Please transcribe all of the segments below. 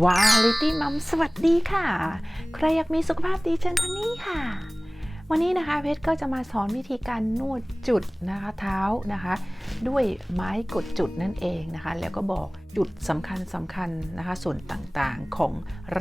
วาลิตี้มัมสวัสดีค่ะ ใครอยากมีสุขภาพดีเชิญทางนี้ค่ะ วันนี้นะคะเพชรก็จะมาสอนวิธีการนวดจุดนะคะเท้านะคะ ด้วยไม้กดจุดนั่นเองนะคะ แล้วก็บอกจุดสำคัญสำคัญนะคะ ส่วนต่างๆของ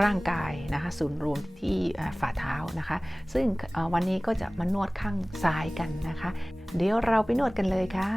ร่างกายนะคะศูนรวมที่ฝ่าเท้านะคะ ซึ่งวันนี้ก็จะมานวดข้างซ้ายกันนะคะ เดี๋ยวเราไปนวดกันเลยค่ะ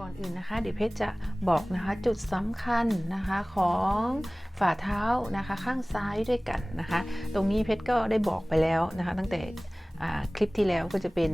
ก่อนอื่นนะคะ เดี๋ยวเพชรจะบอกนะคะจุดสำคัญนะคะของฝ่าเท้านะคะข้างซ้ายด้วยกันนะคะ ตรงนี้เพชรก็ได้บอกไปแล้วนะคะ ตั้งแต่คลิปที่แล้วก็จะเป็น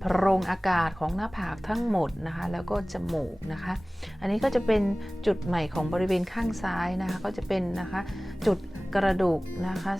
โพรงอากาศของหน้าผากทั้งหมดนะคะ แล้วก็จมูกนะคะ อันนี้ก็จะเป็นจุดใหม่ของบริเวณข้างซ้ายนะคะ ก็จะเป็นนะคะจุดกระดูกนะคะ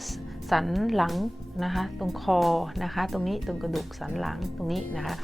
สันหลังนะคะ ตรงคอนะคะ ตรงนี้ตรงกระดูกสันหลังตรงนี้นะคะ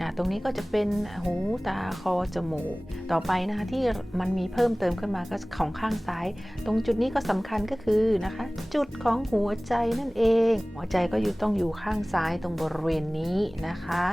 อ่าตรงนี้ก็จะเป็นหูตาคอจมูก ต่อไปนะคะที่มันมีเพิ่มเติมขึ้นมาก็ของข้างซ้าย ตรงจุดนี้ก็สำคัญก็คือนะคะ จุดของหัวใจนั่นเอง หัวใจก็อยู่ต้องอยู่ข้างซ้ายตรงบริเวณนี้นะคะ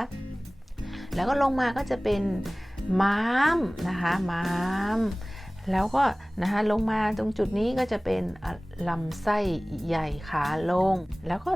แล้วก็ลงมาก็จะเป็นม้ามนะคะม้ามแล้วก็นะคะลงมาตรงจุดนี้ก็จะเป็นลำไส้ใหญ่ขาลง แล้วก็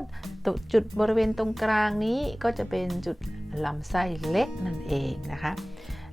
จุดบริเวณตรงกลางนี้ก็จะเป็นจุด ลำไส้เล็กนั่นเองนะคะ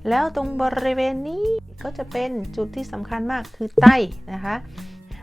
แล้วตรงบริเวณนี้ก็จะเป็นจุดที่สำคัญมากคือไตนะคะ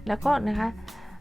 แล้วก็นะคะ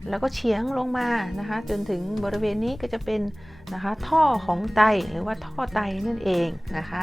แล้วก็เฉียงลงมานะคะ จนถึงบริเวณนี้ก็จะเป็นนะคะท่อของไตหรือว่าท่อไตนั่นเองนะคะ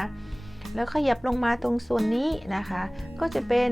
แล้วขยับลงมาตรงส่วนนี้นะคะ ก็จะเป็น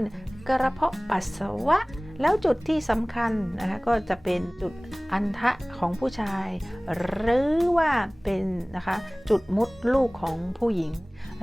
กระเพาะปัสสาวะ แล้วจุดที่สำคัญนะคะก็จะเป็นจุดอันทะของผู้ชาย หรือว่าเป็นนะคะจุดมุดลูกของผู้หญิง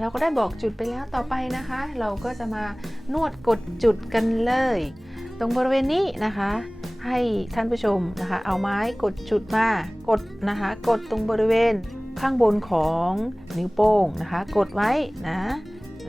เราก็ได้บอกจุดไปแล้วต่อไปนะคะ เราก็จะมานวดกดจุดกันเลย ตรงบริเวณนี้นะคะ ให้ท่านผู้ชมนะคะ เอาไม้กดจุดมากดนะคะ กดตรงบริเวณข้างบนของนิ้วโป้งนะคะ กดไว้นะ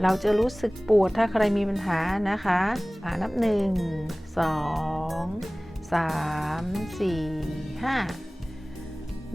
เราจะรู้สึกปวดถ้าใครมีปัญหานะคะอ่านับ 1 2 3 4 5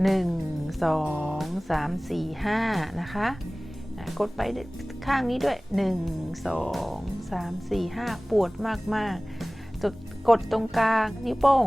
1 2 3 4 5 นะคะอ่ากดไปข้างนี้ด้วย 1 2 3 4 5 ปวดมากๆจุดกดตรงกลางนิ้วโป้ง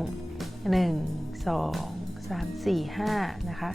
1 2 3 4 5 นะคะ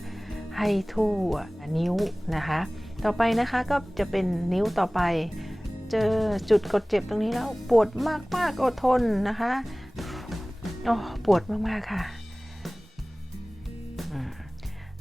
ให้ทั่วนิ้วนะคะ ต่อไปนะคะก็จะเป็นนิ้วต่อไป เจอจุดกดเจ็บตรงนี้แล้วปวดมากๆอดทนนะคะโอ้ปวดมากๆค่ะ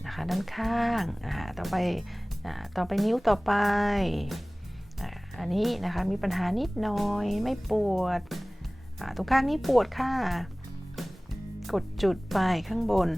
นะคะด้านข้างอ่าต่อไปอ่าต่อไปนิ้วต่อไปอ่าอันนี้นะคะมีปัญหานิดหน่อยไม่ปวดอ่าตรงข้างนี้ปวดค่ะ กดจุดไปข้างบน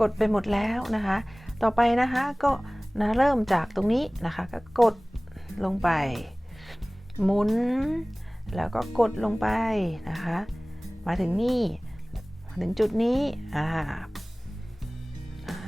กดไปหมดแล้วนะคะ ต่อไปนะคะก็นะเริ่มจากตรงนี้นะคะ ก็กดลงไป หมุน แล้วก็กดลงไปนะคะ มาถึงนี่ถึงจุดนี้อ่า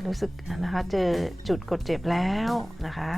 รู้สึกนะคะเจอจุดกดเจ็บแล้วนะคะ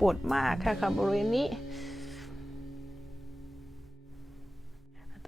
ปวดมากค่ะค่ะบริเวณนี้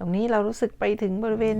ตรงนี้เรารู้สึกไปถึงบริเวณ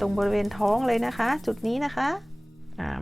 ตรงบริเวณท้องเลยนะคะ จุดนี้นะคะ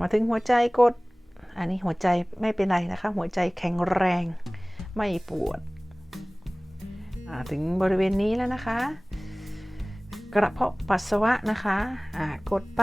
มาถึงหัวใจกด อันนี้หัวใจไม่เป็นไรนะคะ หัวใจแข็งแรงไม่ปวดถึงบริเวณนี้แล้วนะคะ กระเพาะปัสสาวะนะคะอ่ากดไป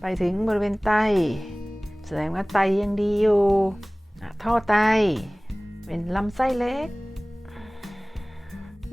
ไปถึงบริเวณไต แสดงว่าไตยังดีอยู่ท่อไต เป็นลำไส้เล็ก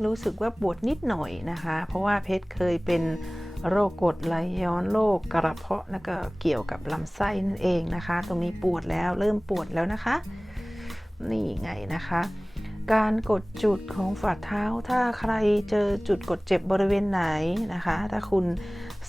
รู้สึกว่าปวดนิดหน่อยนะคะ เพราะว่าเพชรเคยเป็นโรคกรดไหลย้อนโรคกระเพาะแล้วก็เกี่ยวกับลำไส้นั่นเองนะคะ ตรงนี้ปวดแล้วเริ่มปวดแล้วนะคะ นี่ไงนะคะ การกดจุดของฝ่าเท้า ถ้าใครเจอจุดกดเจ็บบริเวณไหนนะคะ ถ้าคุณ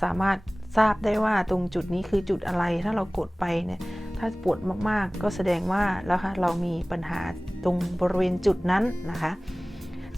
สามารถทราบได้ว่าตรงจุดนี้คือจุดอะไรถ้าเรากดไปเนี่ยถ้าปวดมากๆ ก็แสดงว่าแล้วค่ะเรามีปัญหาตรงบริเวณจุดนั้นนะคะ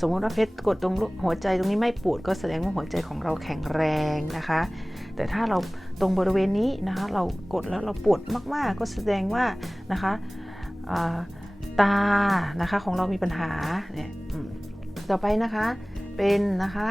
สมมติว่าเพชรกดตรงหัวใจตรงนี้ไม่ปวดก็แสดงว่าหัวใจของเราแข็งแรงนะคะ แต่ถ้าเราตรงบริเวณนี้นะคะเรากดแล้วเราปวดมาก ๆ ก็แสดงว่านะคะตานะคะของเรามีปัญหาเนี่ยต่อไปนะคะเป็นนะคะ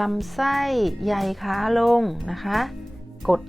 ลำไส้ใหญ่ขาลงนะคะ กด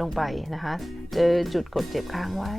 ลงไปนะคะ เจอจุดกดเจ็บค้างไว้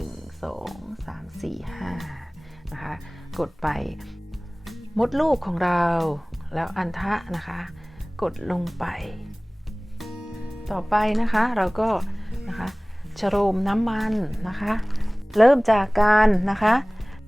1 2 3 4 5นะคะกดไป มดลูกของเรา แล้วอันทะนะคะ กดลงไป ต่อไปนะคะเราก็นะคะชโรมน้ำมันนะคะ เริ่มจากการนะคะ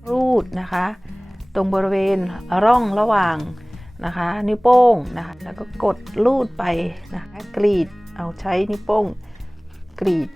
รูดนะคะ ตรงบริเวณร่องระหว่างนะคะ นิ้วโป้งนะคะ แล้วก็กดลูดไปนะคะกรีดเอาใช้นิ้วโป้งกรีด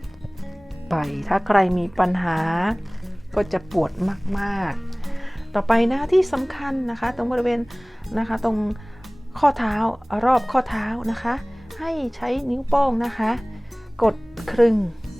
ไป ถ้าใครมีปัญหาก็จะปวดมาก ๆ ต่อไปนะที่สำคัญนะคะ ตรงบริเวณนะคะตรงข้อเท้ารอบข้อเท้านะคะ ให้ใช้นิ้วโป้งนะคะ กดครึ่ง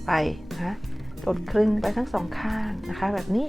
ไปนะะกดครึ่งไปทั้งสองข้างนะคะ แบบนี้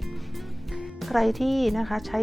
ใครที่นะคะใช้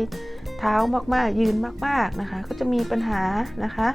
เท้ามากๆยืนมากๆนะคะ ก็จะมีปัญหานะคะ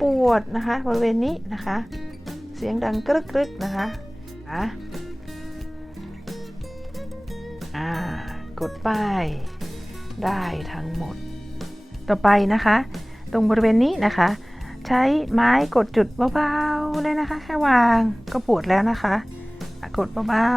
ปวดนะคะบริเวณนี้นะคะ เสียงดังกรึกกรึกนะคะอะอ่ากดไป ได้ทั้งหมด ต่อไปนะคะ ตรงบริเวณนี้นะคะ ใช้ไม้กดจุดเบาๆเลยนะคะ แค่วางก็ปวดแล้วนะคะ กดเบา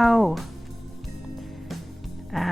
ๆอ่า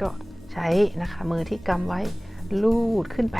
ก็ใช้นะคะมือที่กำไว้ลูดขึ้นไป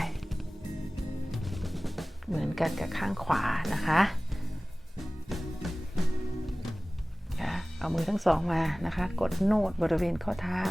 เหมือนกันกับข้างขวานะคะ เอามือทั้งสองมานะคะ กดโนดบริเวณข้อเท้า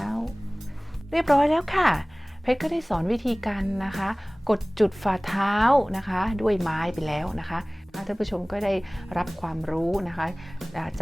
เรียบร้อยแล้วค่ะ เพชรก็ได้สอนวิธีการนะคะ กดจุดฝ่าเท้านะคะ ด้วยไม้ไปแล้วนะคะท่านผู้ชมก็ได้รับความรู้นะคะ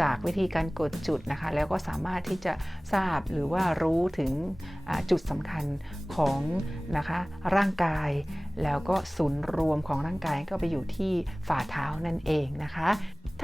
จากวิธีการกดจุดนะคะ แล้วก็สามารถที่จะทราบหรือว่ารู้ถึงจุดสำคัญของนะคะร่างกาย แล้วก็ศูนย์รวมของร่างกายก็ไปอยู่ที่ฝ่าเท้านั่นเองนะคะ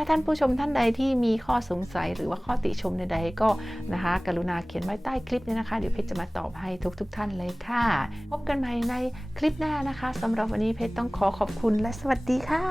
ถ้าท่านผู้ชมท่านใดที่มีข้อสงสัยหรือว่าข้อติชมใดๆก็นะคะ กรุณาเขียนไว้ใต้คลิปนี้นะคะ เดี๋ยวเพชรจะมาตอบให้ทุกๆทท่านเลยค่ะ พบกันใหม่ในคลิปหน้านะคะสำหรับวันนี้เพชรต้องขอขอบคุณและสวัสดีค่ะ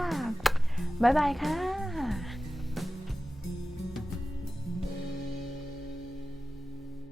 บ๊ายบายค่ะ